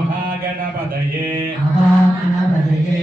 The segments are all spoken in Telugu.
महागणपतये महागणपतये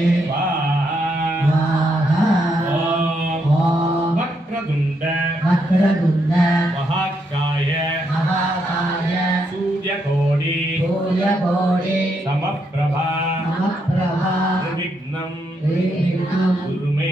वक्रतुण्ड वक्रतुण्ड महाकाय महाकाय सूर्यकोटि सूर्यकोटि समप्रभा समप्रभा त्रिविघ्नं त्रिविघ्नं गुरुमे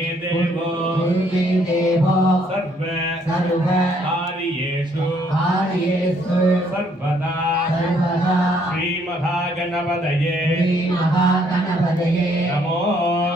గురు మే దేవో గురుమే దేవో సర్వ సర్వ కార్యేషు కార్యేషు సర్వదా సర్వదా శ్రీ మహాగణపతయే శ్రీ మహాగణపతయే నమో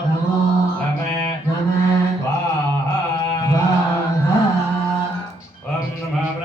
నమో. నమ నమ స్వాహా స్వాహా ఓం నమః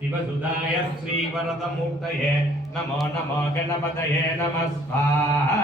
శివసుదాయ శ్రీవరదమూర్తయే నమో నమో గణపతయే నమః స్వాహా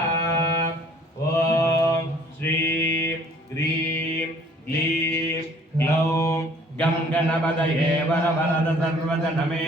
ఓం శ్రీం హ్రీం క్లీం గ్లౌం గం గణపతయే వరవరద సర్వజనమే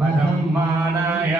మహమ్మానాయ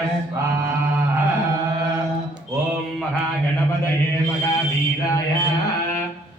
ఓం మహాగణపతయే మహావీరాయ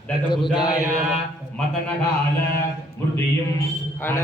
దశభుజాయ మతనకాల మృడియం అన